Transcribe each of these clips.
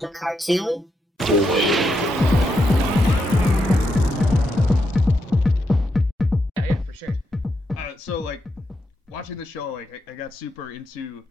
The cartoon? Yeah, yeah, for sure. Uh, so like watching the show, like I, I got super into,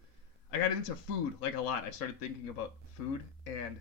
I got into food like a lot. I started thinking about food and.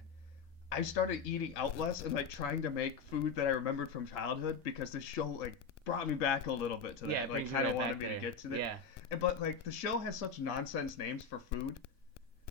I started eating out less and like trying to make food that I remembered from childhood because this show like brought me back a little bit to that. Yeah, like kind of wanted me to get to that. Yeah. But like the show has such nonsense names for food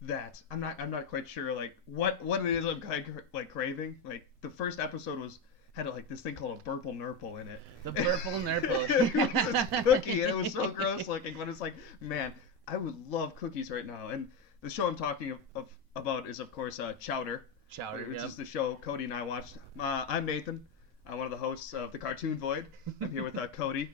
that I'm not I'm not quite sure like what what it is I'm kind of like craving. Like the first episode was had like this thing called a burple nurple in it. The purple nurple. it was cookie and it was so gross looking, but it's like man, I would love cookies right now. And the show I'm talking of, of about is of course uh, Chowder, Chowder. which yep. is the show Cody and I watched. Uh, I'm Nathan. I'm one of the hosts of the Cartoon Void. I'm here with uh, Cody.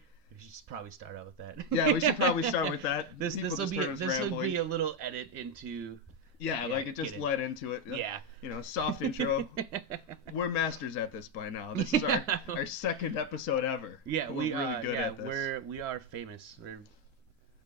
We should probably start out with that. Yeah, we should probably start with that. This People this will be turn this will be a little edit into Yeah, Yeah, like it just get it. led into it. yeah. You know, soft intro. We're masters at this by now. This is our, our second episode ever. Yeah, We're we really good yeah, at this. we're we are famous. We're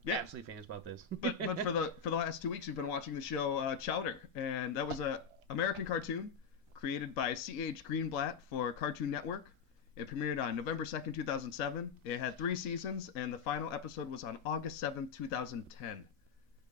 Yeah. absolutely famous about this. but but for the for the last two weeks we've been watching the show uh, Chowder, and that was a American cartoon created by C.H. Greenblatt for Cartoon Network. It premiered on November 2nd, 2007. It had three seasons, and the final episode was on August 7th, 2010.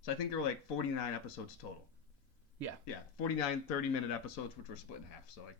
So I think there were like 49 episodes total. Yeah. Yeah, 49 30 minute episodes, which were split in half. So, like,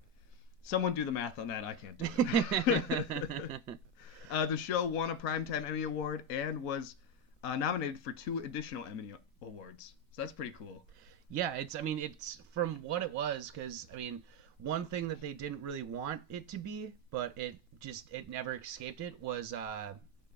someone do the math on that. I can't do it. uh, the show won a Primetime Emmy Award and was uh, nominated for two additional Emmy Awards. So that's pretty cool. yeah, it's I mean it's from what it was because I mean one thing that they didn't really want it to be, but it just it never escaped it was uh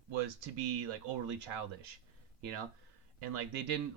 was to be like overly childish, you know, and like they didn't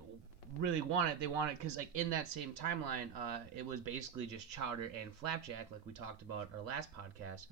really want it. They wanted because like in that same timeline, uh, it was basically just Chowder and Flapjack, like we talked about our last podcast,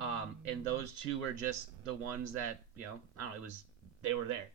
um, and those two were just the ones that you know I don't know it was they were there.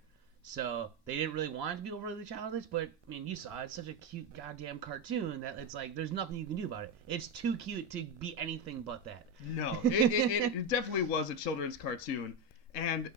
So they didn't really want it to be overly childish, but I mean, you saw it's such a cute goddamn cartoon that it's like there's nothing you can do about it. It's too cute to be anything but that. No, it, it, it, it definitely was a children's cartoon. And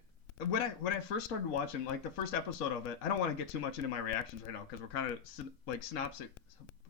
when I when I first started watching, like the first episode of it, I don't want to get too much into my reactions right now because we're kind of like synopsis,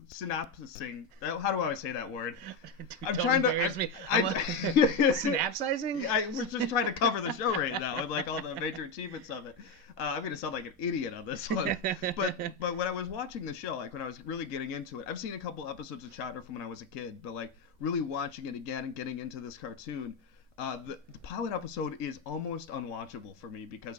synopsising. How do I always say that word? I'm Don't trying to- embarrass me. I- I'm like, synapsizing. I was just trying to cover the show right now and like all the major achievements of it. Uh, I'm gonna sound like an idiot on this one. but but when I was watching the show, like when I was really getting into it, I've seen a couple episodes of Chowder from when I was a kid, but like really watching it again and getting into this cartoon, uh, the, the pilot episode is almost unwatchable for me because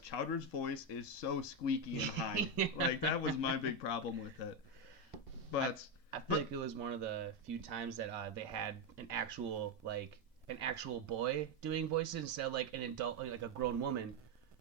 Chowder's voice is so squeaky and high. like that was my big problem with it. But I feel But- like it was one of the few times that uh, they had an actual like an actual boy doing voices instead of like an adult like a grown woman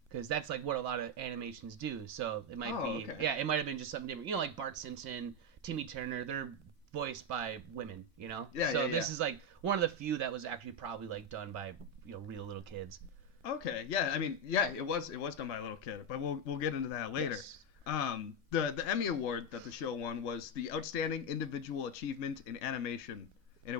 because that's like what a lot of animations do so it might Oh, be okay. yeah it might have been just something different you know like bart simpson timmy turner they're voiced by women you know Yeah, so yeah, this yeah. is like one of the few that was actually probably like done by you know real little kids okay, yeah, I mean, yeah, it was it was done by a little kid, but we'll we'll get into that later. Yes. Um, the the Emmy award that the show won was the Outstanding Individual Achievement in Animation, and it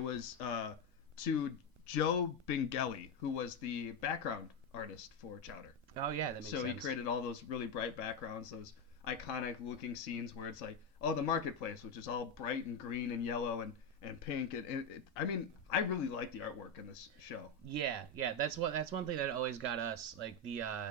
was uh, to Joe Binggeli, who was the background artist for Chowder. oh yeah that makes So sense he created all those really bright backgrounds, those iconic looking scenes where it's like, oh, the marketplace, which is all bright and green and yellow and and pink, and, and it, I mean, I really like the artwork in this show. Yeah, yeah, that's what that's one thing that always got us. Like the uh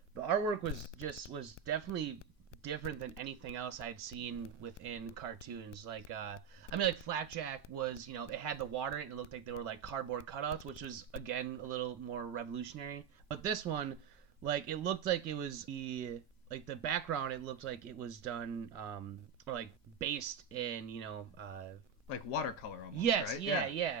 the artwork was just was definitely different than anything else I'd seen within cartoons. Like uh I mean like Flapjack was, you know, it had the water and it looked like they were like cardboard cutouts, which was again a little more revolutionary. But this one, like it looked like it was the like the background it looked like it was done um or like based in, you know, uh Like watercolor almost. Yes, right? yeah, yeah.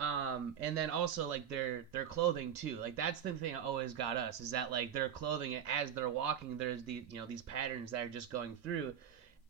Um, and then also like their their clothing too. Like that's the thing that always got us is that like their clothing as they're walking, there's the you know these patterns that are just going through,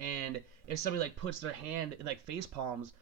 and if somebody like puts their hand in like face palms,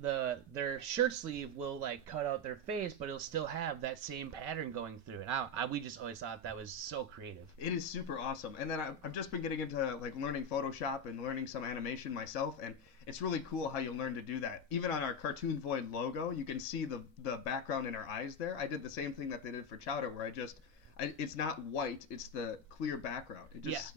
the their shirt sleeve will like cut out their face, but it'll still have that same pattern going through. And I, I we just always thought that was so creative. It is super awesome. And then I, I've just been getting into like learning Photoshop and learning some animation myself, and it's really cool how you learn to do that. Even on our Cartoon Void logo, you can see the the background in our eyes there. I did the same thing that they did for Chowder, where I just I, it's not white; it's the clear background. It just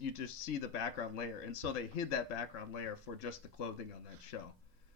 you just see the background layer, and so they hid that background layer for just the clothing on that show,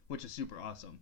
which is super awesome.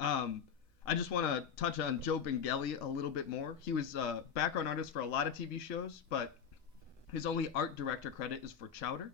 Um, I just want to touch on Joe Binggeli a little bit more. He was a background artist for a lot of TV shows, but his only art director credit is for Chowder,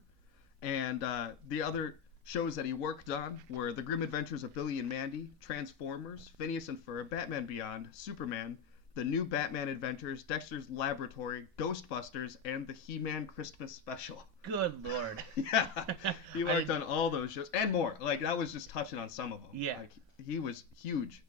and uh, the other shows that he worked on were The Grim Adventures of Billy and Mandy, Transformers, Phineas and Ferb, Batman Beyond, Superman, The New Batman Adventures, Dexter's Laboratory, Ghostbusters, and the He-Man Christmas Special. Good lord. yeah, he worked on all those shows and more. Like that was just touching on some of them. Yeah. like he was huge.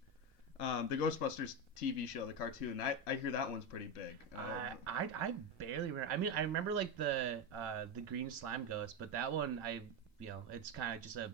Um, the Ghostbusters TV show, the cartoon, I, I hear that one's pretty big. Um, I, I I barely remember. I mean, I remember like the uh, the green slime ghost, but that one I you know it's kind of just a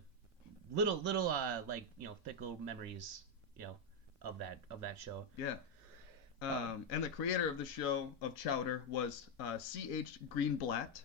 little little uh like you know fickle memories you know of that of that show. Yeah. Um, and the creator of the show of Chowder was uh, C.H. Greenblatt.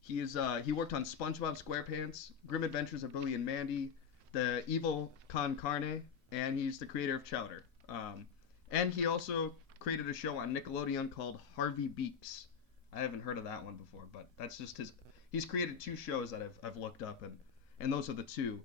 He is uh, he worked on SpongeBob SquarePants, Grim Adventures of Billy and Mandy, The Evil Con Carne, and he's the creator of Chowder. Um, and he also created a show on Nickelodeon called Harvey Beaks. I haven't heard of that one before, but that's just his. He's created two shows that I've, I've looked up, and and those are the two.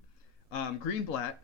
Um, Greenblatt,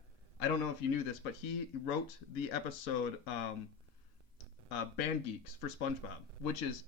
I don't know if you knew this, but he wrote the episode um, uh, Band Geeks for SpongeBob, which is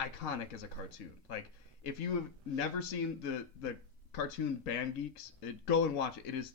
iconic as a cartoon. Like, if you have never seen the the cartoon Band Geeks, it, go and watch it. It is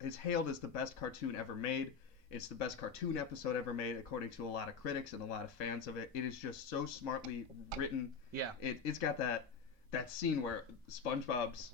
is hailed as the best cartoon ever made. It's the best cartoon episode ever made, according to a lot of critics and a lot of fans of it. It is just so smartly written. Yeah. It, it's got that that scene where SpongeBob's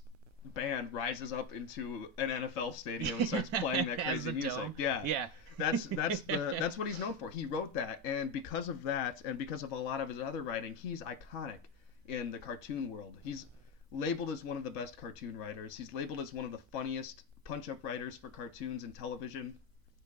band rises up into an NFL stadium and starts playing that crazy music. dome. Yeah, Yeah. that's that's the that's what he's known for. He wrote that, and because of that, and because of a lot of his other writing, he's iconic in the cartoon world. He's labeled as one of the best cartoon writers. He's labeled as one of the funniest punch-up writers for cartoons and television.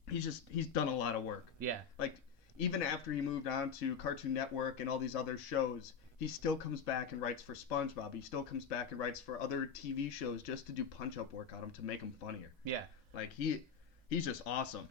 He's just he's done a lot of work. yeah. Like even after he moved on to Cartoon Network and all these other shows, he still comes back and writes for SpongeBob. He still comes back and writes for other TV shows just to do punch-up work on them to make them funnier. Yeah. Like he, he's just awesome.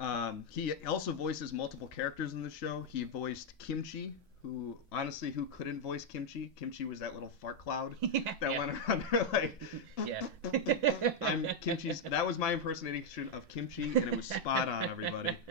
Um, he also voices multiple characters in the show. He voiced Kimchi, who honestly, who couldn't voice Kimchi? Kimchi was that little fart cloud that yeah. went around there like. Yeah. I'm Kimchi's. That was my impersonation of Kimchi, and it was spot on, everybody.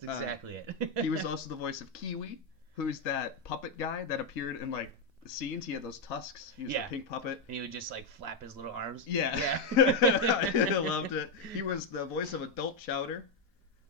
That's exactly it. He was also the voice of Kiwi, who's that puppet guy that appeared in like the scenes. He had those tusks. He was Yeah. a pink puppet. and he would just like flap his little arms. Yeah. Yeah. I loved it. He was the voice of Adult Chowder.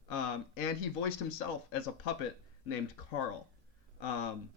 Um, and he voiced himself as a puppet named Carl. Um,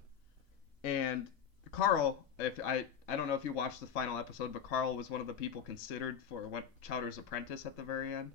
and Carl, if I I don't know if you watched the final episode, but Carl was one of the people considered for what Chowder's apprentice at the very end.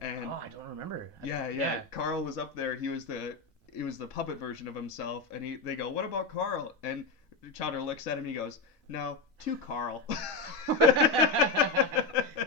And Oh, I don't remember. yeah, yeah, Yeah. Carl was up there. He was the he was the puppet version of himself, and he they go, "What about Carl?" And Chowder looks at him. He goes, "No, to Carl."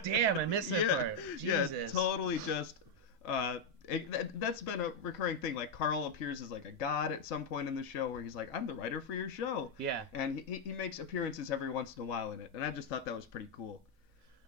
Damn, I missed that part. Yeah, totally. Just uh, it, that, that's been a recurring thing. Like Carl appears as like a god at some point in the show, where he's like, "I'm the writer for your show." Yeah. and he, he makes appearances every once in a while in it, and I just thought that was pretty cool.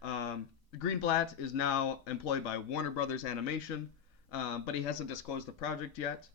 Um, Greenblatt is now employed by Warner Brothers Animation, um, but he hasn't disclosed the project yet.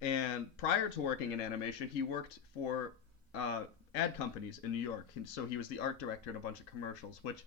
And prior to working in animation, he worked for uh, ad companies in New York, and so he was the art director in a bunch of commercials. Which,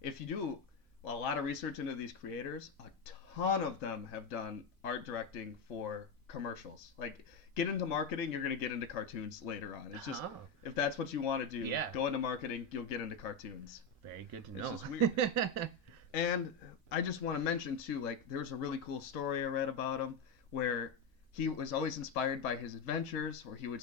if you do a lot of research into these creators, a ton of them have done art directing for commercials. Like, get into marketing, you're gonna get into cartoons later on. It's just Oh, if that's what you want to do, Yeah. go into marketing, you'll get into cartoons. very good to It's know. just weird. And I just want to mention too, like there was a really cool story I read about him where he was always inspired by his adventures, where he would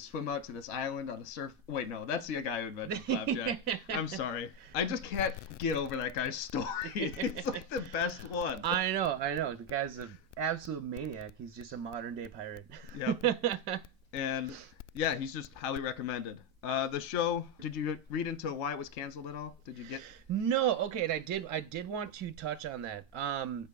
swim out to this island on a surf. Wait, no, that's the guy who invented Flapjack. I'm sorry, I just can't get over that guy's story. it's like the best one. I know, I know. The guy's an absolute maniac. He's just a modern day pirate. Yep. And yeah, he's just highly recommended. Uh, the show. Did you read into why it was canceled at all? Did you get? No, okay, and I did I did want to touch on that. Um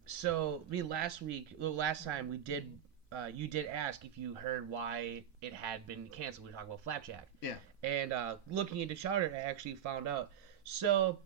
so we last week well, last time we did uh, you did ask if you heard why it had been canceled. We were talking about Flapjack. Yeah. And uh, looking into Chowder, I actually found out. So,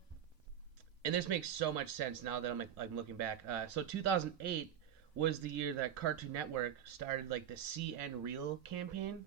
and this makes so much sense now that I'm like, I'm looking back. Uh, so 2008 was the year that Cartoon Network started like the CN Real campaign,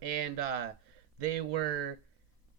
and uh, they were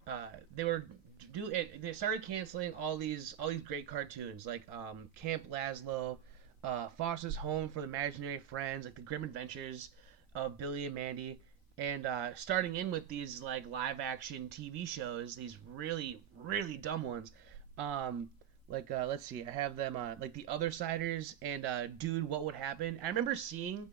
uh, they were do it. They started canceling all these all these great cartoons like um, Camp Lazlo, uh, Foster's Home for the Imaginary Friends, like the Grim Adventures of Billy and Mandy, and uh, starting in with these like live action TV shows, these really really dumb ones. Um, like uh, let's see, I have them uh, like the Other Siders and uh, Dude, What Would Happen. I remember seeing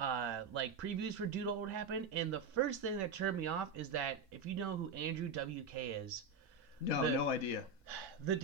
uh, like previews for Dude, What Would Happen, and the first thing that turned me off is that if you know who Andrew WK is, No, The- no idea. the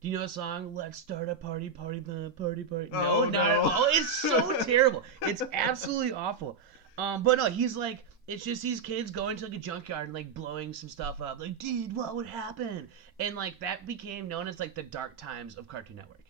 do you know a song? Let's start a party party party party. Oh, no not at no. all. It's so terrible. It's absolutely awful. Um but no he's like it's just these kids going to like a junkyard and like blowing some stuff up. Like dude what would happen? And like that became known as like the dark times of cartoon network.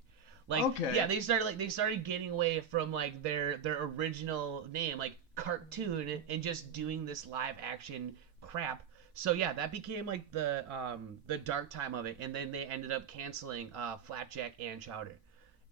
Like Okay. yeah they started like they started getting away from like their their original name like cartoon and just doing this live action crap so yeah, that became like the um the dark time of it, and then they ended up canceling uh Flapjack and Chowder,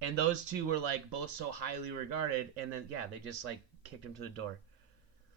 and those two were like both so highly regarded, and then yeah, they just like kicked him to the door.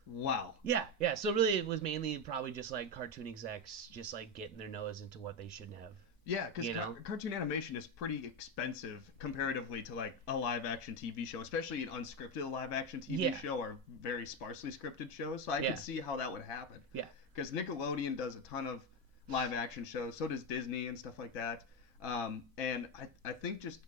Wow. Yeah, yeah. So really, it was mainly probably just like cartoon execs just like getting their nose into what they shouldn't have. Yeah, because You know? cartoon animation is pretty expensive comparatively to like a live action TV show, especially an unscripted live action TV Yeah. show or very sparsely scripted shows. So I Yeah. could see how that would happen. Yeah. Because Nickelodeon does a ton of live action shows, so does Disney and stuff like that. Um, and I, I think just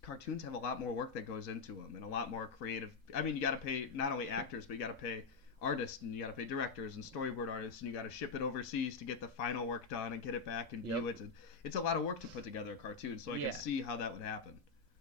cartoons have a lot more work that goes into them and a lot more creative. I mean, you got to pay not only actors, but you got to pay artists and you got to pay directors and storyboard artists and you got to ship it overseas to get the final work done and get it back and view it. And it's a lot of work to put together a cartoon, so I Yeah. can see how that would happen.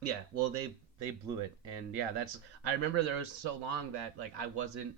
Yeah, well they they blew it, and yeah, that's I remember there was so long that like I wasn't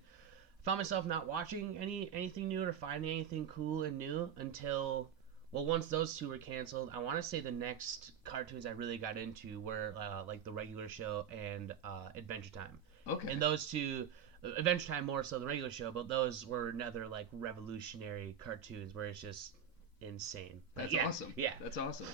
found myself not watching any anything new or finding anything cool and new until well once those two were canceled. I want to say the next cartoons I really got into were uh, like the regular show and uh, Adventure Time, Okay. and those two. uh, Adventure Time more so the regular show, but those were another like revolutionary cartoons where it's just insane. That's yeah, awesome. Yeah, That's awesome.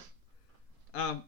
Um,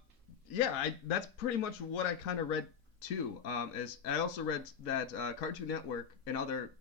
yeah, I, that's pretty much what I kind of read too. Um, as I also read that uh, Cartoon Network and other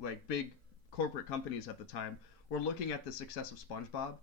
like big corporate companies at the time were looking at the success of SpongeBob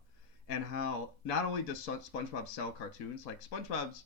and how not only does SpongeBob sell cartoons, like SpongeBob's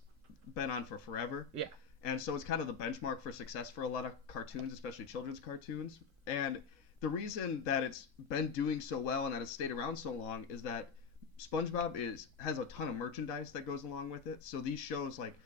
been on for forever. Yeah. And so it's kind of the benchmark for success for a lot of cartoons, especially children's cartoons. And the reason that it's been doing so well and that it's stayed around so long is that SpongeBob is has a ton of merchandise that goes along with it. So these shows like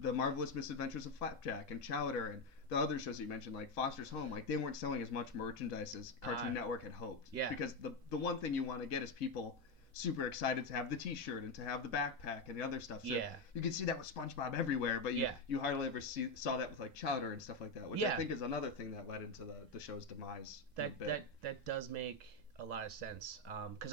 the marvelous misadventures of Flapjack and Chowder and the other shows that you mentioned like Foster's Home, like they weren't selling as much merchandise as Cartoon Ah. Network had hoped. Yeah. Because the the one thing you want to get is people super excited to have the T-shirt and to have the backpack and the other stuff. So yeah. you can see that with SpongeBob everywhere, but you, Yeah. you hardly ever see saw that with like Chowder and stuff like that, which I think is another thing that led into the, the show's demise. that that that does make a lot of sense. Um, because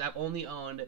I've only owned,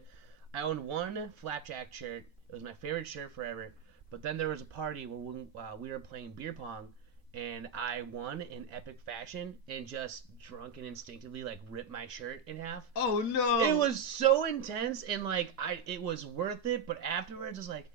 I owned one flapjack shirt. It was my favorite shirt forever. But then there was a party where we, uh, we were playing beer pong, and I won in epic fashion and just drunk and instinctively like ripped my shirt in half. Oh no! It was so intense and like I it was worth it, but afterwards it's like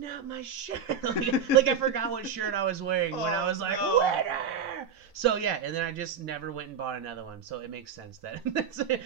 not my shirt. like, like I forgot what shirt I was wearing when I Oh, was like no. winner. So yeah, and then I just never went and bought another one. So it makes sense that that's it.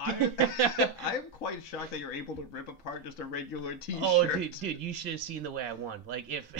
I, I'm quite shocked that you're able to rip apart just a regular T-shirt. Oh, dude, dude, you should have seen the way I won. Like if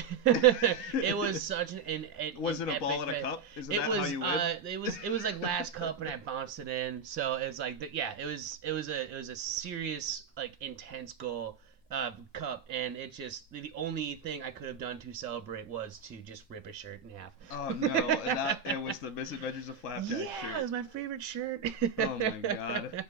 it was such an, an, an Was it a ball in a cup? Isn't It that was how you win? uh, it was it was like last cup and I bounced it in. So it's like yeah, it was it was a it was a serious like intense goal uh, cup and it just the only thing I could have done to celebrate was to just rip a shirt in half. Oh no! and that, it was the Misadventures of Flapjack yeah, it was my favorite shirt. Oh my God.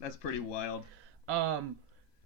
That's pretty wild. Um,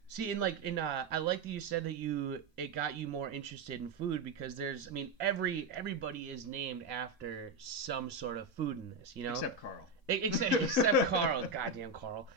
see, in like in uh, I like that you said that you it got you more interested in food because there's, I mean, every everybody is named after some sort of food in this, you know, Except Carl. Except except Carl, goddamn Carl.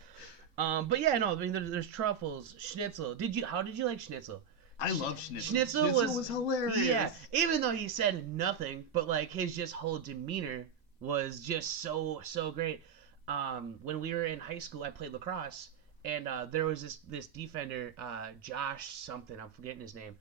Um, but yeah, no, I mean, there, there's truffles, schnitzel. Did you? How did you like schnitzel? I love Schnitzel. Schnitzel was- hilarious. Yeah, even though he said nothing, but like his just whole demeanor was just so so great. Um, when we were in high school, I played lacrosse, and uh, there was this this defender, uh, Josh something. I'm forgetting his name.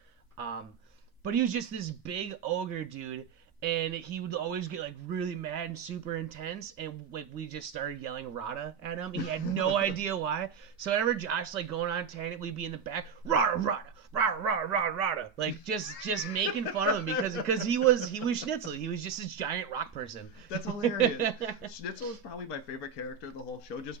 Um, but he was just this big ogre dude, and he would always get like really mad and super intense and like we just started yelling rada at him he had no idea why. So whenever josh like going on a tangent we'd be in the back rada rada rada rada rada rada like just just making fun of him because because he was he was schnitzel. He was just this giant rock person. That's hilarious. Schnitzel is probably my favorite character of the whole show, just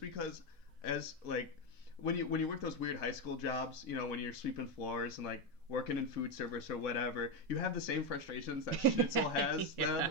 because as like when you when you work those weird high school jobs, you know, when you're sweeping floors and like working in food service or whatever, you have the same frustrations that Schnitzel has. Then,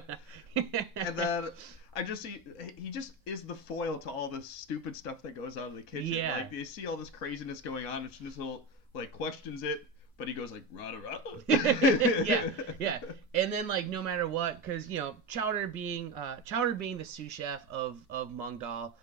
and then I just see he just is the foil to all the stupid stuff that goes on in the kitchen. Yeah. Like they see all this craziness going on, and Schnitzel like questions it, but he goes like rada rada. yeah, yeah. And then like no matter what, because you know Chowder being uh, Chowder being the sous chef of of Mung Daal,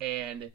and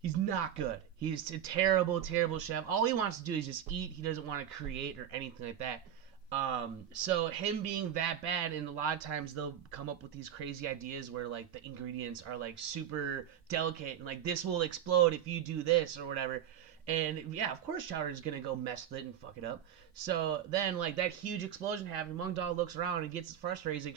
he's not good. He's a terrible, terrible chef. All he wants to do is just eat. He doesn't want to create or anything like that. Um, so him being that bad, and a lot of times they'll come up with these crazy ideas where like the ingredients are like super delicate and like this will explode if you do this or whatever. And yeah, of course Chowder is gonna go mess with it and fuck it up. So then, like that huge explosion happened. Mung Mungdal looks around and gets frustrated. He's like,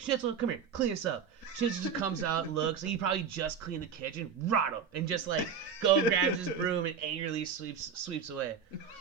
"Schnitzel, come here, clean us up." Schnitzel just comes out, looks. He probably just cleaned the kitchen, him, and just like go grabs his broom and angrily sweeps sweeps away.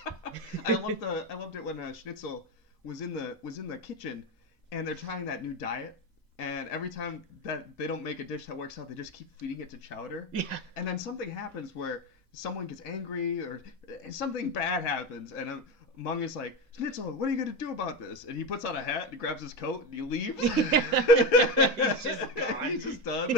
I loved the I loved it when uh, Schnitzel was in the was in the kitchen, and they're trying that new diet. And every time that they don't make a dish that works out, they just keep feeding it to Chowder. Yeah, And then something happens where someone gets angry or something bad happens, and um, Mung is like, Schnitzel, what are you gonna do about this? And he puts on a hat, he grabs his coat, and he leaves. He's just gone. He's just done.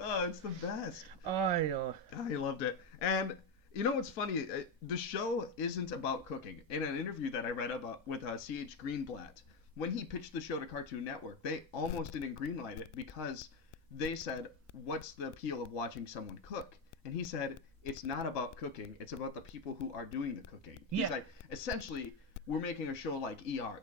oh, it's the best. I know. I loved it. And you know what's funny? Uh, The show isn't about cooking. In an interview that I read about with uh, C.H. Greenblatt, when he pitched the show to Cartoon Network, they almost didn't greenlight it because they said, "What's the appeal of watching someone cook?" And he said, "It's not about cooking. It's about the people who are doing the cooking." Yeah. He's like, essentially. We're making a show like ER.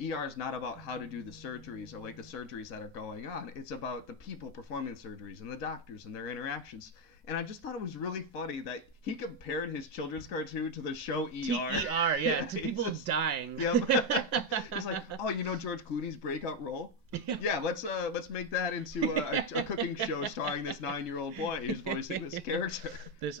ER is not about how to do the surgeries or like the surgeries that are going on. It's about the people performing the surgeries and the doctors and their interactions. And I just thought it was really funny that he compared his children's cartoon to the show ER. T E R, yeah, to people just- dying. Yep. He's like, oh, you know George Clooney's breakout role? Yeah, let's uh, let's make that into a, a, a cooking show starring this nine-year-old boy who's voicing this character. this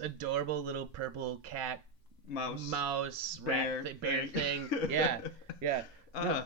adorable little purple cat Mouse. mouse Bear. rat thi- bear thing. Yeah, yeah. Uh,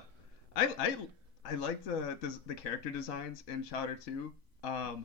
I I I like the, the the character designs in Chowder too. Um,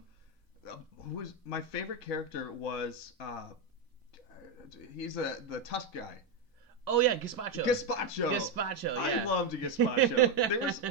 who was my favorite character was uh, he's a the Tusk guy. Oh yeah, gazpacho. Gazpacho. Gazpacho. Yeah. I loved Gazpacho. there was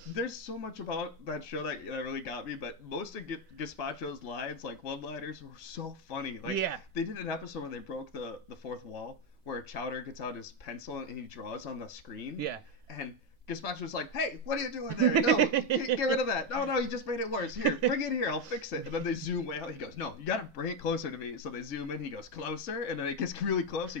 there's so much about that show that, that really got me, but most of G- Gazpacho's lines, like one-liners, were so funny. Like yeah. they did an episode where they broke the the fourth wall, where Chowder gets out his pencil and he draws on the screen, Yeah. and Gazpacho's like, "Hey, what are you doing there? No, get, get rid of that. No, no, you just made it worse. Here, bring it here. I'll fix it." And then they zoom way out. He goes, "No, you gotta bring it closer to me." So they zoom in. He goes closer, and then it gets really close. He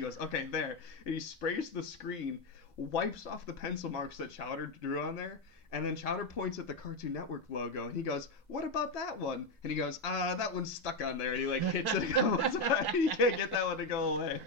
goes, "Okay, there." And he sprays the screen, wipes off the pencil marks that Chowder drew on there. And then Chowder points at the Cartoon Network logo, and he goes, "What about that one?" And he goes, "Ah, that one's stuck on there." And he like hits it. And goes, "You can't get that one to go away."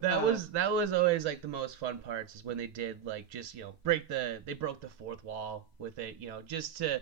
That Uh, was that was always like the most fun parts is when they did like just you know break the they broke the fourth wall with it you know just to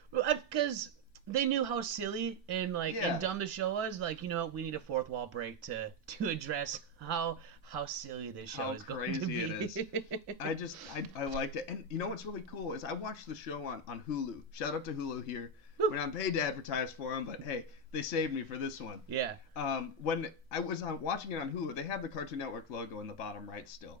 because they knew how silly and like Yeah. and dumb the show was like you know we need a fourth wall break to to address how how silly this show How is going to crazy be. it I just I, I liked it, and you know what's really cool is I watched the show on on Hulu. Shout out to Hulu here. Woo. We're not paid to advertise for them, but hey, they saved me for this one. yeah Um, when I was on, watching it on Hulu, they have the Cartoon Network logo in the bottom right still,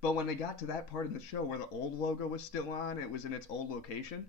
but when they got to that part in the show where the old logo was still on, it was in its old location.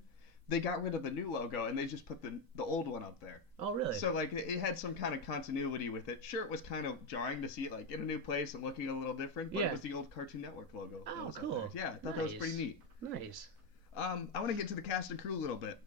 They got rid of the new logo and they just put the the old one up there. oh really So like it had some kind of continuity with it. Sure, it was kind of jarring to see it like in a new place and looking a little different, but Yeah. it was the old Cartoon Network logo. Oh, cool. Yeah, I thought that was pretty neat. nice Um, I want to get to the cast and crew a little bit.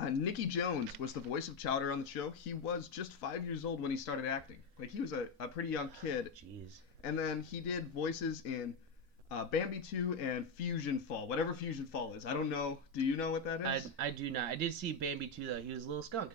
Uh, Nicky Jones was the voice of Chowder on the show. He was just five years old when he started acting. Like he was a, a pretty young kid, jeez and then he did voices in uh, Bambi 2 and Fusion Fall, whatever Fusion Fall is. I don't know. Do you know what that is? I. I do not I did see Bambi 2 though he was a little skunk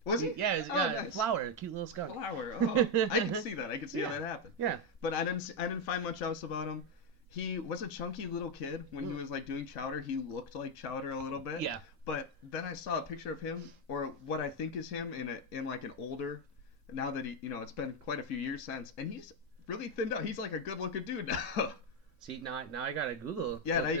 was he? yeah, was, Oh, yeah nice. flower cute little skunk Flower. Oh, I can see that. I can see how that happened. Yeah. But I didn't. See, I didn't find much else about him. he was a chunky little kid when he Mm. was like doing Chowder. He looked like Chowder a little bit. Yeah. But then I saw a picture of him, or what I think is him, in a in like an older. Now that he, you know, it's been quite a few years since, and he's really thinned out. He's like a good looking dude now. See now, now I gotta Google. yeah, now you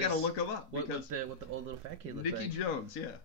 gotta look him up what, because what the what the old little fat kid looked Nikki like. Jones, yeah.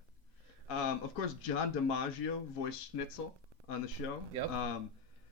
Um, of course, John DiMaggio voiced Schnitzel on the show. Yep. Um,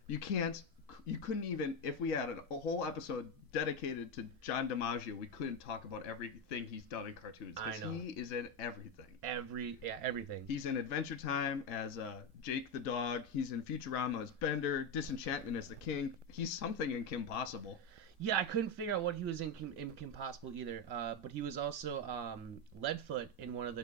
you can't, you couldn't even, if we had a whole episode dedicated to John DiMaggio, we couldn't talk about everything he's done in cartoons because he is in everything. Every yeah everything. He's in Adventure Time as uh, Jake the dog. He's in Futurama as Bender. Disenchantment as the king. He's something in Kim Possible. Yeah, I couldn't figure out what he was in Kim, in Kim Possible either. Uh, but he was also um, Leadfoot in one of the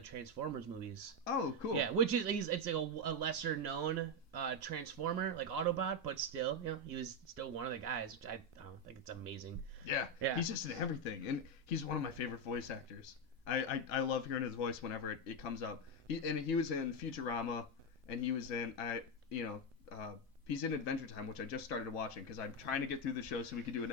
Transformers movies. Oh, cool. Yeah, which is he's it's like a, a lesser known uh, Transformer like Autobot, but still, you know, he was still one of the guys, which I, I don't think it's amazing. Yeah, Yeah. he's just in everything, and he's one of my favorite voice actors. I, I, I love hearing his voice whenever it, it comes up. He, and he was in Futurama, and he was in I you know uh, he's in Adventure Time, which I just started watching because I'm trying to get through the show so we can do an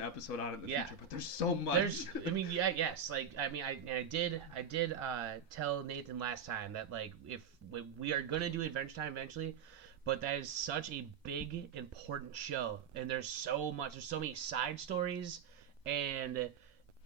episode on it in the Yeah. future. But there's so much. There's, I mean, yeah, yes, like I mean, I, I did, I did uh, tell Nathan last time that like if we- we are gonna do Adventure Time eventually, but that is such a big important show, and there's so much, there's so many side stories, and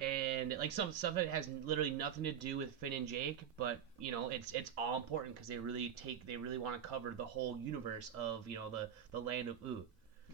and like some stuff that has literally nothing to do with Finn and Jake, but you know it's it's all important because they really take they really want to cover the whole universe of you know the the land of Ooo.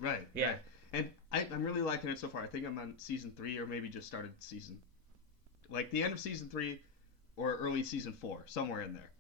right. Yeah. right. And I, I'm really liking it so far. I think I'm on season three, or maybe just started season, like the end of season three, or early season four, somewhere in there.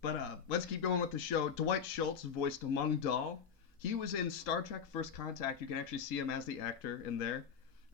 But uh, let's keep going with the show. Dwight Schultz voiced Mung Daal. He was in Star Trek First Contact. You can actually see him as the actor in there.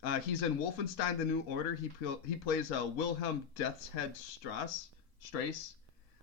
Uh, he's in Wolfenstein: The New Order. He pl- he plays uh, Wilhelm Death's Head Strasse. Strace.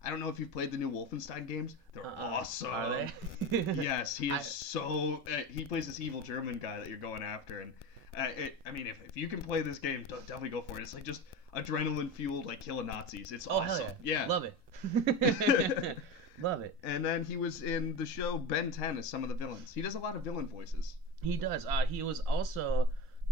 I don't know if you've played the new Wolfenstein games. They're Uh-uh. awesome. Are they? yes, he is I- so. Uh, he plays this evil German guy that you're going after, and uh, it, I mean, if, if you can play this game, definitely go for it. It's like just adrenaline fueled, like killing Nazis. It's Oh awesome. hell yeah! yeah. Love it. Love it. And then he was in the show Ben 10 as some of the villains. He does a lot of villain voices. He does. Uh, he was also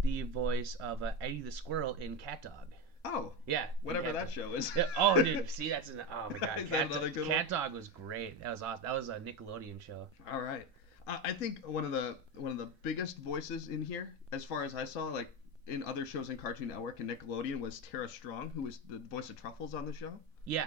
the voice of uh, Eddie the Squirrel in Cat Dog. Oh, Yeah. whatever that show is. Yeah, oh, dude, see, that's an oh my god, Cat, another Cat Dog was great. That was awesome. That was a Nickelodeon show. All right. Uh, I think one of the one of the biggest voices in here, as far as I saw, like in other shows in Cartoon Network and Nickelodeon, was Tara Strong, who was the voice of Truffles on the show. Yeah,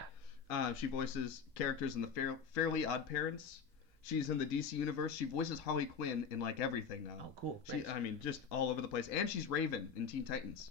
Uh, she voices characters in the Fair, Fairly Odd Parents. She's in the DC universe. She voices Harley Quinn in like everything now. Oh, cool. She. I mean, just all over the place. And she's Raven in Teen Titans.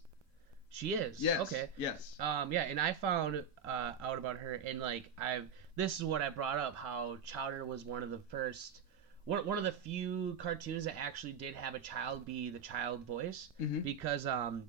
She is. Yes. Okay. Yes. Um, yeah, and I found uh, out about her, and like I've this is what I brought up how Chowder was one of the first, one, one of the few cartoons that actually did have a child be the child voice Mhm. because um,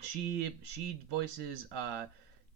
she she voices uh,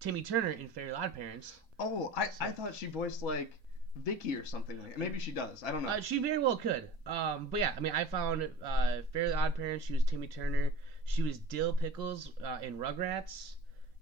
Timmy Turner in Fairly Odd Parents. Oh, I, I thought she voiced like Vicky or something like. Maybe she does. I don't know. Uh, she very well could. Um, but yeah, I mean, I found uh, Fairly Odd Parents. She was Timmy Turner. She was Dill Pickles uh, in Rugrats,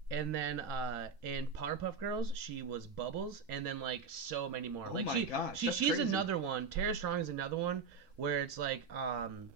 and then uh, in Powerpuff Girls, she was Bubbles, and then like so many more. Oh like my she, gosh, she she's crazy. another one. Tara Strong is another one where it's like um,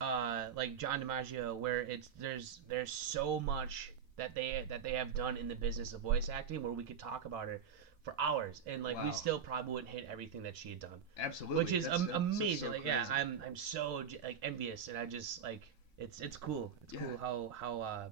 uh, like John DiMaggio, where it's there's there's so much that they that they have done in the business of voice acting where we could talk about her for hours and like Wow. we still probably wouldn't hit everything that she had done Absolutely. which is That's- am- that's so amazing. like, yeah. I'm I'm so like envious, and I just like it's it's cool. It's cool how how uh,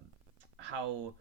how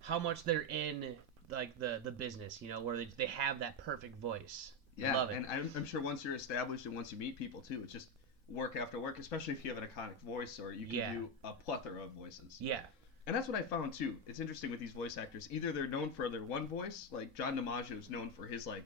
how much they're in like the the business, you know, where they, they have that perfect voice. Yeah, Love it. and I'm, I'm sure once you're established and once you meet people too, it's just work after work, especially if you have an iconic voice or you can Yeah. do a plethora of voices. Yeah, And that's what I found too. It's interesting with these voice actors. Either they're known for their one voice, like John DiMaggio is known for his like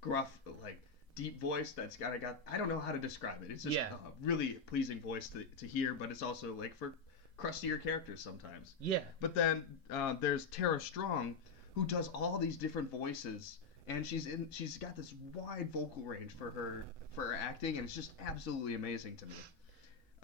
gruff, like deep voice that's got got I don't know how to describe it. It's just Yeah. a really pleasing voice to, to hear, but it's also like for crustier characters sometimes. yeah, But then uh, there's Tara Strong, who does all these different voices, and she's in. She's got this wide vocal range for her for her acting, and it's just absolutely amazing to me.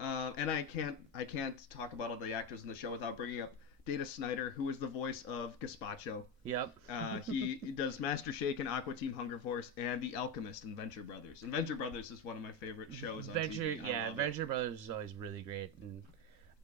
Uh, and I can't I can't talk about all the actors in the show without bringing up Dana Snyder, who is the voice of Gazpacho. yep. Uh, he does Master Shake and Aqua Team Hunger Force and The Alchemist and Venture Brothers. And Venture Brothers is one of my favorite shows on Venture, TV. Yeah, love it. Venture Brothers is always really great, and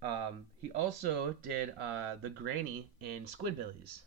Um, he also did uh, the Granny in Squidbillies,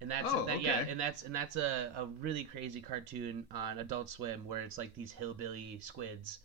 and that's Oh, that, yeah, and that's and that's a, a really crazy cartoon on Adult Swim where it's like these hillbilly squids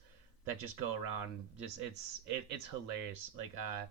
that just go around. Just it's it, it's hilarious. Like uh,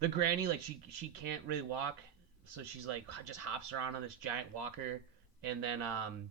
the Granny, like she she can't really walk, so she's like just hops around on this giant walker, and then um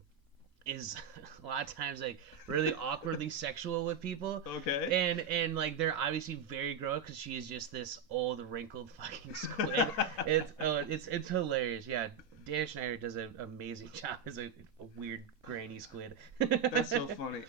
is a lot of times like really awkwardly sexual with people Okay. and and like they're obviously very gross because she is just this old wrinkled fucking squid. it's uh, it's it's hilarious. Yeah, Dan Schneider does an amazing job as a, a weird granny squid. That's so funny.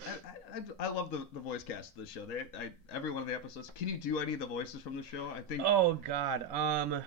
I, I, I love the, the voice cast of the show. They, I, every one of the episodes. Can you do any of the voices from the show? I think. Oh God. Um.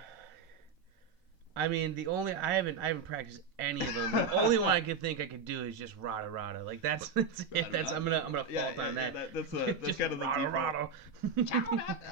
I mean, the only I haven't I haven't practiced any of them. The only one I could think I could do is just Rada Rada. Like that's that's it. That's I'm gonna I'm gonna fault Yeah, yeah, on yeah, that. that- that's a- that's Just kind of the Rada default. Rada.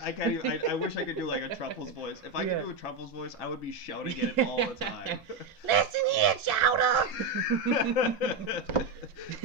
I can't even. I, I wish I could do like a Truffles voice. If I Yeah. could do a Truffles voice, I would be shouting it all the time. Listen here, Chowder.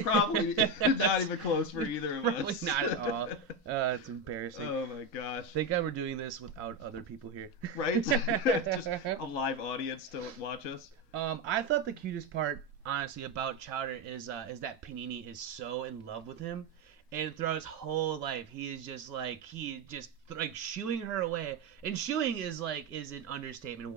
Probably not even close for either of Probably us. not at all. Uh, it's embarrassing. Oh my gosh! Thank God we're doing this without other people here. Right? Just a live audience to watch us. Um, I thought the cutest part, honestly, about Chowder is uh, is that Panini is so in love with him, and throughout his whole life, he is just like he just like shooing her away. And shooing is like is an understatement of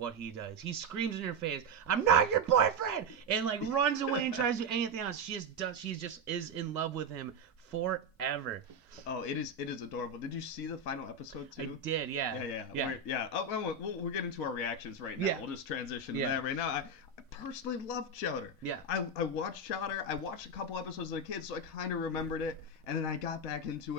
what he does. He screams in her face, "I'm not your boyfriend," and like runs away and tries to do anything else. She just does. She just is in love with him forever. Oh, it is. It is adorable. Did you see the final episode too? I did, yeah, Yeah, yeah, yeah. We're, yeah. Oh, well, we'll, get into our reactions right now. Yeah. We'll just transition Yeah. to that right now. I, I personally love Chowder. Yeah. I, I watched Chowder. I watched a couple episodes as a kid, so I kind of remembered it. And then I got back into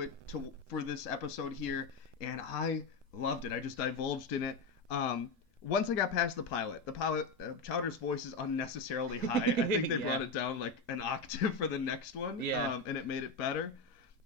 it to for this episode here, and I loved it. I just divulged in it. Um, once I got past the pilot, the pilot, uh, Chowder's voice is unnecessarily high. I think they Yeah. brought it down like an octave for the next one. Yeah. Um, and it made it better.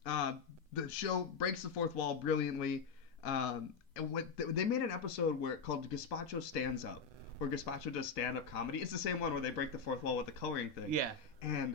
Uh, the show breaks the fourth wall brilliantly. Um, and what they made an episode where called Gazpacho Stands Up, where Gazpacho does stand-up comedy. It's the same one where they break the fourth wall with the coloring thing. yeah. And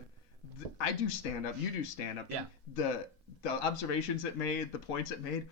th- I do stand-up, you do stand-up. Yeah. The the observations it made, the points it made,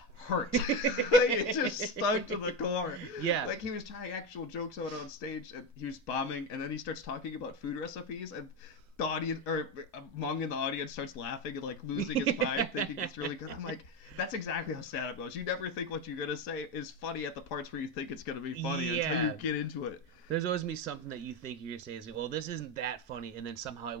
hurt. like, it just stuck to the core. Yeah. Like he was trying actual jokes out on stage, and he was bombing, and then he starts talking about food recipes, and the audience or Mung in the audience starts laughing and like losing his mind, thinking it's really good. I'm like, that's exactly how stand-up goes. You never think what you're gonna say is funny at the parts where you think it's gonna be funny until you get into it. There's always gonna be something that you think you're gonna say is well, this isn't that funny, and then somehow it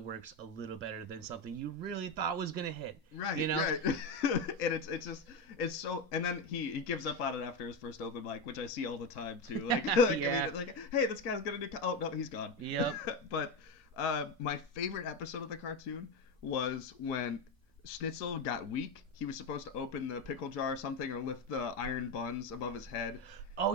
works a little better than something you really thought was gonna hit. Right, You know? right. and it's it's just it's so and then he he gives up on it after his first open mic, which I see all the time too. Like, like, I mean, Yeah. like hey, this guy's gonna do. Oh no, he's gone. Yep. but uh, my favorite episode of the cartoon was when Schnitzel got weak. He was supposed to open the pickle jar or something or lift the iron buns above his head. Oh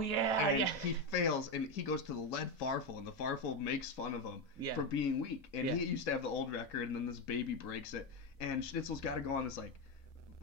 yeah, and yeah, he fails and he goes to the lead Farfel and the Farfel makes fun of him yeah. for being weak. And Yeah. he used to have the old record and then this baby breaks it and Schnitzel's got to go on this like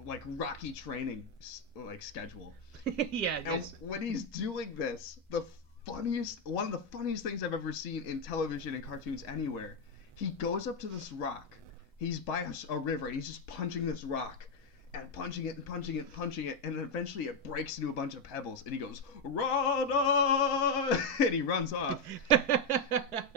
like rocky training like schedule. yeah. And when he's doing this, the funniest, one of the funniest things I've ever seen in television and cartoons anywhere, he goes up to this rock. He's by a river and he's just punching this rock and punching it and punching it and punching it. And then eventually it breaks into a bunch of pebbles and he goes, Rana! and he runs off.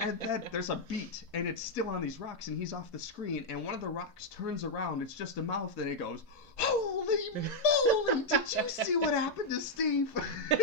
And then there's a beat, and it's still on these rocks, and he's off the screen, and one of the rocks turns around. It's just a mouth, and it goes, "Holy moly! Did you see what happened to Steve?"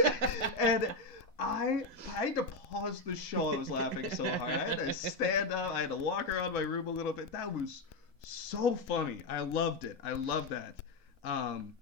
and I, I had to pause the show. I was laughing so hard. I had to stand up. I had to walk around my room a little bit. That was so funny. I loved it. I love that. Um,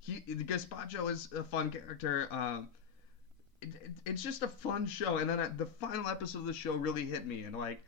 he, the Gazpacho is a fun character. Um, it, it, it's just a fun show. And then uh, the final episode of the show really hit me. And like,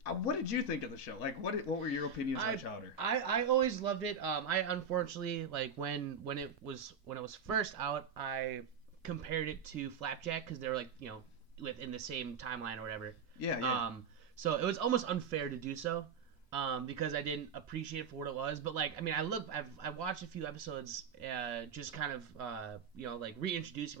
uh, what did you think of the show? Like, what what were your opinions I- on Chowder? I, I always loved it. Um, I unfortunately like when when it was when it was first out, I compared it to Flapjack because they were like you know within the same timeline or whatever. Yeah, yeah. Um, so it was almost unfair to do so, um, because I didn't appreciate it for what it was. But like, I mean, I look, I've I watched a few episodes, uh, just kind of, uh, you know, like reintroducing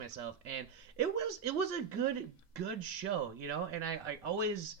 myself, and it was it was a good good show, you know. And I I always,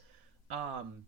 um,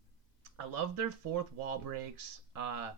I love their fourth wall breaks. Uh,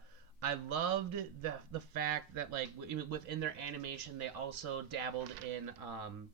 I loved the the fact that like w- within their animation they also dabbled in um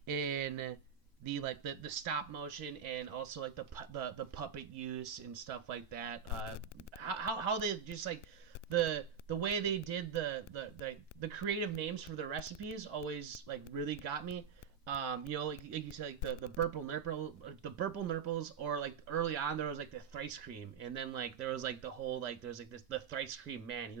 in the like the, the stop motion and also like the pu- the the puppet use and stuff like that. Uh, how, how how they just like the the way they did the the the, the creative names for the recipes always like really got me. Um, you know, like, like you said, like the the burple nurple, the burple nurples, or like early on there was like the thrice cream, and then like there was like the whole like there was like this the thrice cream man. He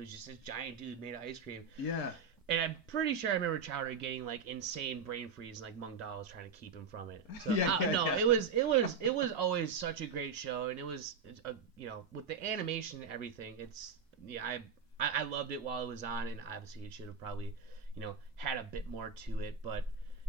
was just this giant dude made of ice cream, Yeah. and I'm pretty sure I remember Chowder getting like insane brain freeze, and like Mung Da was trying to keep him from it. So Yeah, uh, yeah, no, yeah. it was it was it was always such a great show, and it was a, you know with the animation and everything, it's yeah I, I I loved it while it was on, and obviously it should have probably you know had a bit more to it, but.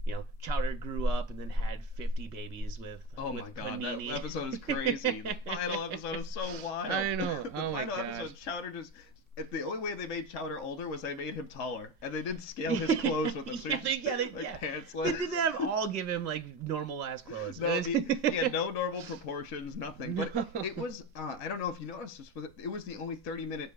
You know, Chowder grew up and then had 50 babies with Oh with my god, Panini. that episode is crazy. the final episode is so wild. I know. Oh the my final gosh. episode, Chowder just. If the only way they made Chowder older was they made him taller, and they didn't scale his clothes with him. So Yeah, they- yeah, they- like yeah. pants They didn't have all give him like normal ass clothes. No, he, he had no normal proportions, nothing. But No. it was. Uh, I don't know if you noticed this, but it was the only thirty-minute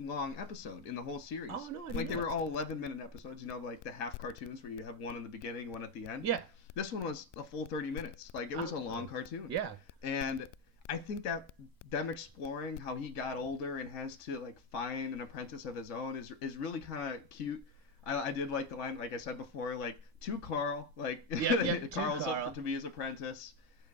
long episode in the whole series. Oh, no, I didn't Like they were all eleven-minute episodes. You know, like the half cartoons where you have one in the beginning, one at the end. Yeah, This one was a full thirty minutes. Like it was a Oh. long cartoon. yeah. And I think that them exploring how he got older and has to like find an apprentice of his own is is really kind of cute. I, I did like the line, like I said before, like to Carl, like to Carl's Carl. up to be his apprentice,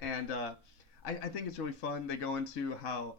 and uh, I, I think it's really fun. They go into how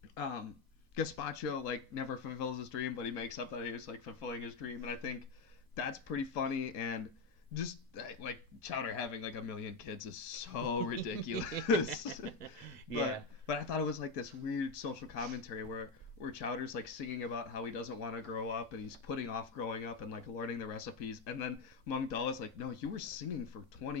um, Gazpacho like never fulfills his dream, but he makes up that he was like fulfilling his dream, and I think that's pretty funny and. Just uh, like Chowder having like a million kids is so ridiculous. yeah. But I thought it was like this weird social commentary where where Chowder's like singing about how he doesn't want to grow up and he's putting off growing up and like learning the recipes, and then Mung Daal is like, "No, you were singing for 20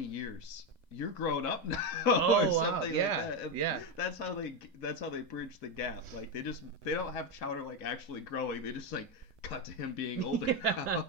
years. You're grown up now." Oh, or wow. something Yeah, like that. Yeah. That's how they that's how they bridge the gap. Like they just they don't have Chowder like actually growing. They just like cut to him being older now.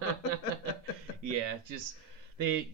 yeah, just they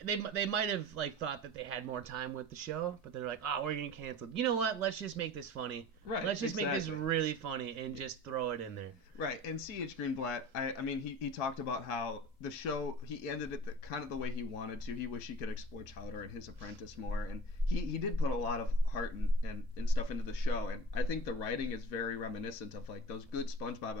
they they might have like thought that they had more time with the show, but they're like, oh, we're getting canceled. You know what? Let's just make this funny. right. Let's just make this really funny and just throw it in there. Right, and C.H. Greenblatt, I, I mean, he, he talked about how the show, he ended it the, kind of the way he wanted to. He wished he could explore Chowder and his apprentice more, and he, he did put a lot of heart and, and, and stuff into the show, and I think the writing is very reminiscent of, like, those good SpongeBob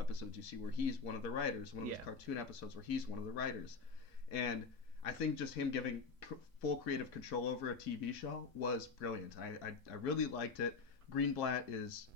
episodes you see where he's one of the writers, one of Yeah. those cartoon episodes where he's one of the writers. And I think just him giving full creative control over a TV show was brilliant. I, I, I really liked it. Greenblatt is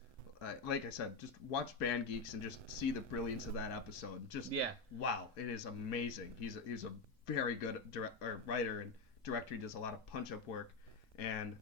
uh, like I said, just watch Band Geeks and just see the brilliance of that episode. Just Yeah. wow, it is amazing. He's a, he's a very good direct, or writer and director. He does a lot of punch up work, and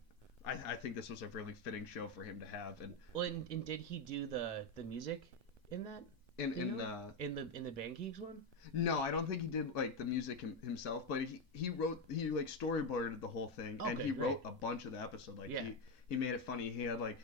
I, I think this was a really fitting show for him to have. And Well, and, and did he do the the music in that in You in know? the in the in the Band Geeks one? no, I don't think he did like the music him, himself, but he he wrote he like storyboarded the whole thing, and he great. wrote a bunch of the episode. Like Yeah. he he made it funny. He had like.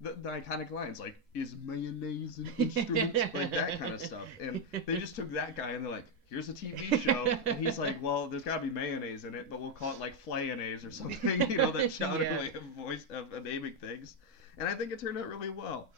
The, the iconic lines like is mayonnaise an instrument like that kind of stuff and they just took that guy and they're like, here's a TV show. and he's like, well, there's got to be mayonnaise in it, but we'll call it like flayonnaise or something. You know, that shouted Yeah. way of voice of, of naming things. And I think it turned out really well.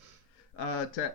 Uh, to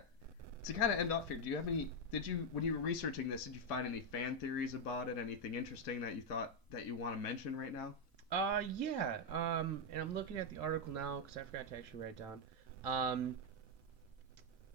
to kind of end off here, do you have any? Did you when you were researching this, did you find any fan theories about it? Anything interesting that you thought that you want to mention right now? Uh, yeah. Um, and I'm looking at the article now because I forgot to actually write it down. Um,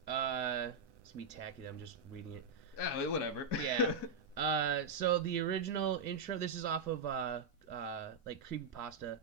uh, it's me tacky. that I'm just reading it. Oh, whatever. Yeah. Uh, so the original intro. This is off of uh, uh, like creepypasta.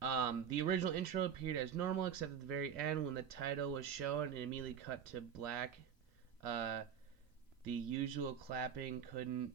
Um, the original intro appeared as normal, except at the very end when the title was shown and immediately cut to black. Uh, the usual clapping couldn't.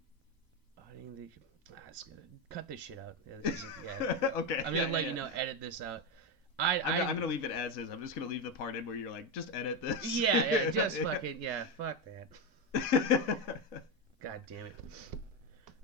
I didn't think. Ah, it's gonna cut this shit out. Yeah, this is, yeah. okay. I'm gonna let yeah. you know. Edit this out. I, I'm, I gonna- I'm gonna leave it as is. I'm just gonna leave the part in where you're like, just edit this. yeah, yeah, just fucking yeah, fuck that. God damn it.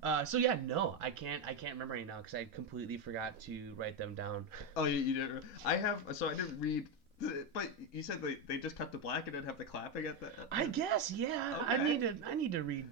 Uh, so yeah, no, I can't. I can't remember any now because I completely forgot to write them down. oh, you, you didn't. I have. So I didn't read. But you said they, they just cut to black and didn't have the clapping at the. at I guess, yeah. Okay. I need to. I need to read,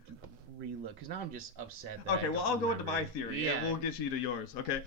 relook because now I'm just upset. Okay, well I'll go into my theory. Yeah. we'll get you to yours. Okay.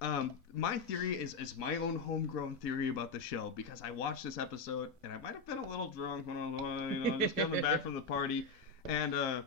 Um, my theory is is my own homegrown theory about the show because I watched this episode and I might have been a little drunk when I was, you know, just coming back from the party, and uh,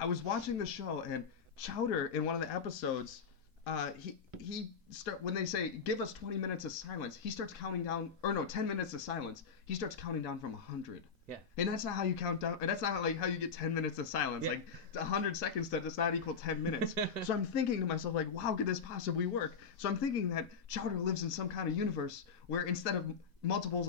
I was watching the show and Chowder in one of the episodes, uh, he he start when they say give us 20 minutes of silence, he starts counting down or no 10 minutes of silence. He starts counting down from 100. Yeah. And that's not how you count down. And that's not like how you get 10 minutes of silence. Yeah. Like 100 seconds that does not equal 10 minutes. so I'm thinking to myself like, how could this possibly work? So I'm thinking that Chowder lives in some kind of universe where instead of multiples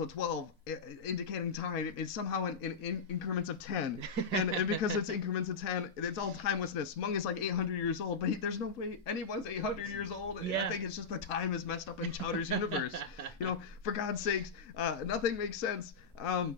of 12 i- i- indicating time it's somehow in, in, in increments of 10 and, and because it's increments of 10 it's all timelessness. Mung is like 800 years old but he, there's no way anyone's 800 years old. And i think it's just the time is messed up in chowder's universe. You know for god's sakes uh, nothing makes sense. Um,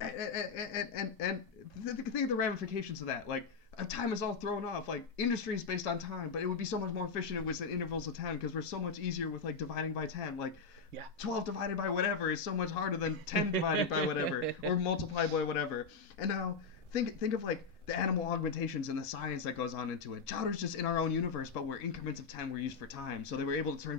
and and and, and th- think of the ramifications of that like uh, time is all thrown off. Like industry is based on time but it would be so much more efficient if it was in intervals of 10 because we're so much easier with like dividing by 10 like Yeah. 12 divided by whatever is so much harder than 10 divided by whatever or multiplied by whatever. And now think think of like the animal augmentations and the science that goes on into it. Chowder's just in our own universe but where increments of 10 were used for time. So they were able to turn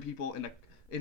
people into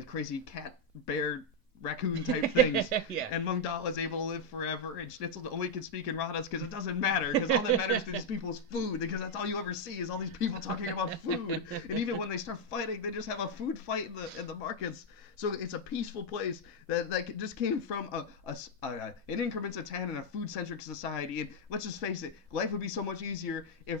a crazy cat bear raccoon type things yeah. and Mungdala is able to live forever, and Schnitzel only can speak in Radas because it doesn't matter, because all that matters to these people is food, because that's all you ever see is all these people talking about food. And even when they start fighting, they just have a food fight in the in the markets. So it's a peaceful place that, that just came from a, a a- an increments of 10 in a food centric society. And let's just face it, life would be so much easier if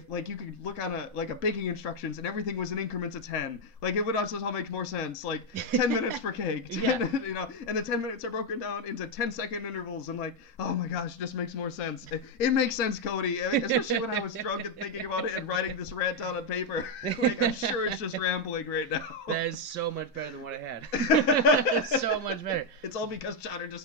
like you could look on a like a baking instructions and everything was in increments of 10. Like it would also all make more sense. Like 10 minutes for cake, 10, Yeah. you know, and the 10 minutes are broken down into 10 second intervals. And like, oh my gosh, it just makes more sense. It, it makes sense, Cody, eh, especially when I was drunk and thinking about it and writing this rant down on paper. like, I'm sure it's just rambling right now. That is so much better than what I had. so much better. It's all because Chowder just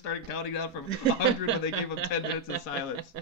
started counting down from 100 when they gave him 10 minutes of silence.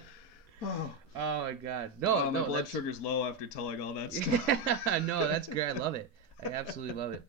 Oh, Oh my god. No, oh, my no. blood that's- sugar's low after telling all that stuff. no, that's great. I love it. I absolutely love it.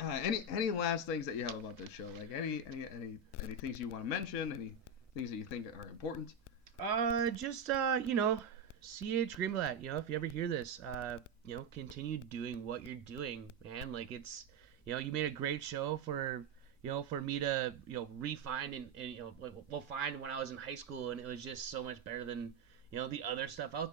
Uh, any any last things that you have about this show? Like any any any any things you want to mention? Any things that you think are important? Uh, just uh, you know, CH Greenblatt. You know, if you ever hear this, uh, you know, continue doing what you're doing, man. Like it's, you know, you made a great show for, you know, for me to, you know, refine and, and you know, like, we'll find when I was in high school, and it was just so much better than, you know, the other stuff out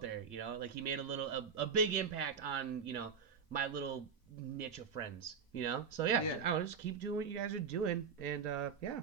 there. You know, like he made a little, a, a big impact on, you know, my little niche of friends. You know, so yeah, Yeah. I don't know, just keep doing what you guys are doing, and uh, yeah.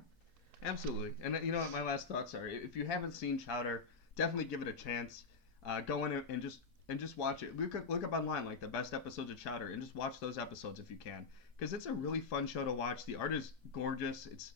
Absolutely. And uh, you know what my last thoughts are? If you haven't seen Chowder, definitely give it a chance. Uh, go in and just and just watch it. Look up, look up online like the best episodes of Chowder and just watch those episodes if you can because it's a really fun show to watch. The art is gorgeous. It's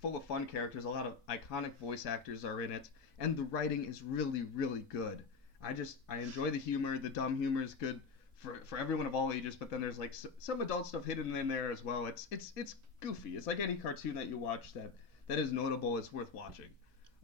full of fun characters. A lot of iconic voice actors are in it, and the writing is really really good. I just I enjoy the humor. The dumb humor is good for for everyone of all ages, but then there's like s- some adult stuff hidden in there as well. It's it's it's goofy. It's like any cartoon that you watch that that is notable. It's worth watching.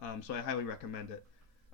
Um, so I highly recommend it.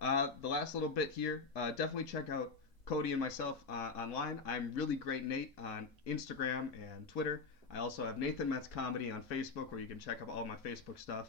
Uh, the last little bit here, uh, definitely check out Cody and myself uh, online. I'm really great Nate on Instagram and Twitter. I also have Nathan Metz Comedy on Facebook, where you can check out all my Facebook stuff.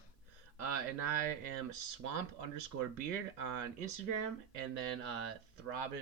Uh, and I am swamp underscore beard on Instagram, and then uh, throb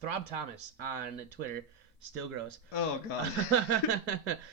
throb Thomas on Twitter. Still gross. Oh God.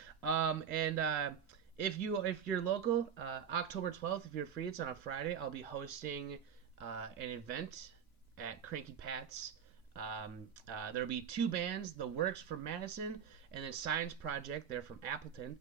um, and uh, if you if you're local, uh, October twelfth, if you're free, it's on a Friday. I'll be hosting uh, an event at Cranky Pat's. Um, uh, there'll be two bands: The Works from Madison and then Science Project. They're from Appleton.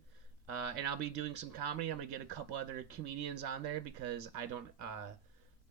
Uh, and I'll be doing some comedy. I'm gonna get a couple other comedians on there because I don't uh,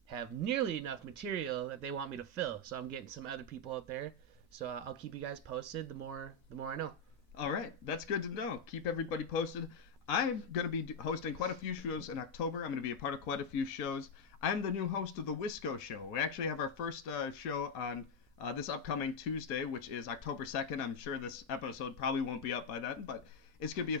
have nearly enough material that they want me to fill. So I'm getting some other people out there. So uh, I'll keep you guys posted. The more, the more I know. All right, that's good to know. Keep everybody posted. I'm going to be hosting quite a few shows in October. I'm going to be a part of quite a few shows. I'm the new host of the Wisco Show. We actually have our first uh, show on uh, this upcoming Tuesday, which is October 2nd. I'm sure this episode probably won't be up by then, but it's going to be a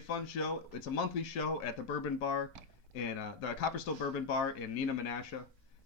fun show. It's a monthly show at the Bourbon Bar in uh, the Copperstone Bourbon Bar in Neenah Menasha.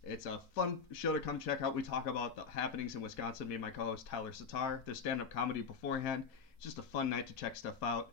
It's a fun show to come check out. We talk about the happenings in Wisconsin. Me and my co-host Tyler Sitar. There's stand-up comedy beforehand. It's just a fun night to check stuff out.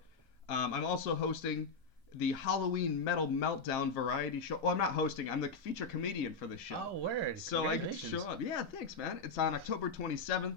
Um, I'm also hosting the Halloween Metal Meltdown variety show. Well, I'm not hosting. I'm the feature comedian for the show. Oh, word! So I can Congratulations. show up. Yeah, thanks, man. It's on October 27th.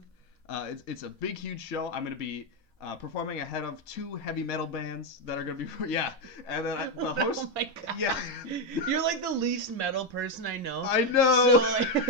Uh, it's, it's a big, huge show. I'm going to be uh, performing ahead of two heavy metal bands that are going to be yeah, and then I, the host. oh my god. Yeah. You're like the least metal person I know. I know. So like,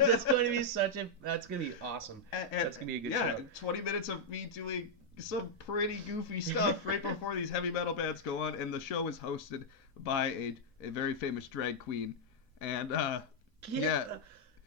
that's going to be such a. That's going to be awesome. And- and- That's gonna be a good yeah, show. 20 minutes of me doing some pretty goofy stuff right before these heavy metal bands go on, and the show is hosted by a, a very famous drag queen. And uh, Get, Yeah.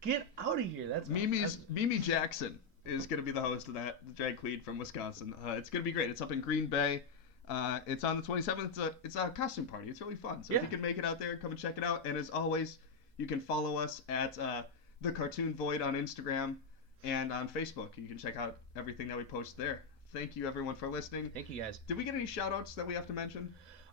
Get out of here. That's Mimi's that's- Mimi Jackson is going to be the host of that, the drag queen from Wisconsin. Uh, it's going to be great. It's up in Green Bay. Uh, it's on the 27th. It's a it's a costume party. It's really fun. So if you can make it out there, come and check it out. And as always, you can follow us at uh, the Cartoon Void on Instagram and on Facebook. You can check out everything that we post there. Thank you everyone for listening. Thank you guys. Did we get any shout outs that we have to mention?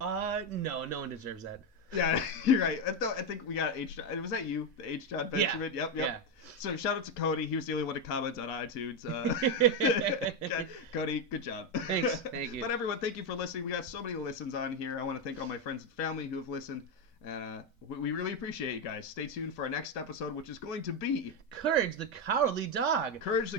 Uh, no, no one deserves that. Yeah, you're right. I, th- I think we got H. Was that you? The H. Jon Benjamin. Yeah. Yep, yep. Yeah. So shout out to Cody. He was the only one to comment on iTunes. Uh, Cody, good job. Thanks. Thank you. But everyone, thank you for listening. We got so many listens on here. I want to thank all my friends and family who have listened. And uh, we, we really appreciate you guys. Stay tuned for our next episode, which is going to be Courage the Cowardly Dog. Courage the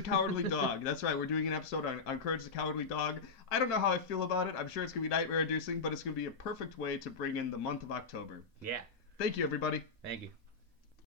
Cowardly Dog. That's right. We're doing an episode on, on Courage the Cowardly Dog. I don't know how I feel about it. I'm sure it's going to be nightmare inducing, but it's going to be a perfect way to bring in the month of October. Yeah. Thank you, everybody. Thank you.